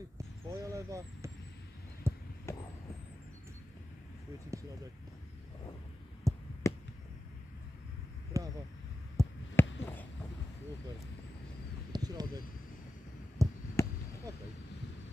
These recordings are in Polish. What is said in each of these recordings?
dalej. Twoja lewa. Chwycić środek. Prawa. Super. Środek. Okej. Okay.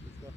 Wszystko.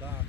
Tak,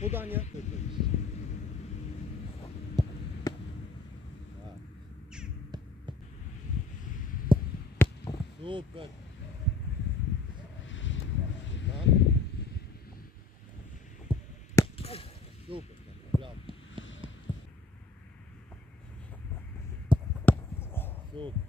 podanie. Ty, ty. Super. Tak. Super, tak, brawo. Super.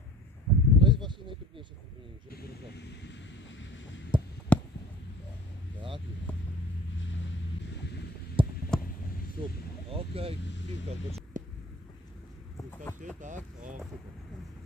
To jest właśnie najtrudniejsze w tym treningu, żeby go robić. Tak jest. Super. Okej, piłka odboczy. Puszcza się, tak? O, super.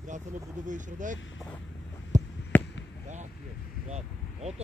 Wracam, odbudowuję środek. Tak jest, brawo. Oto.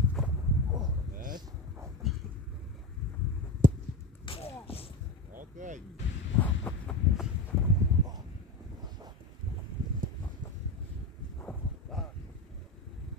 Jest. Okej. Tak.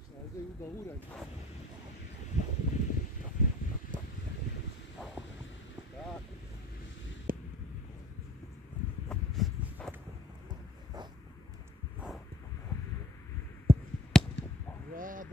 Szerzej do góry.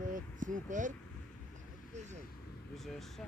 Brawo, super. Wyżej. Wyżej jeszcze?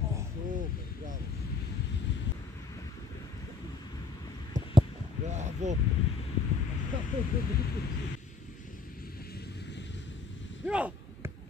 Super, brawo. Brawo. Ja!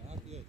Tak jest.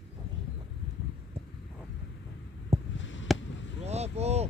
Brawo.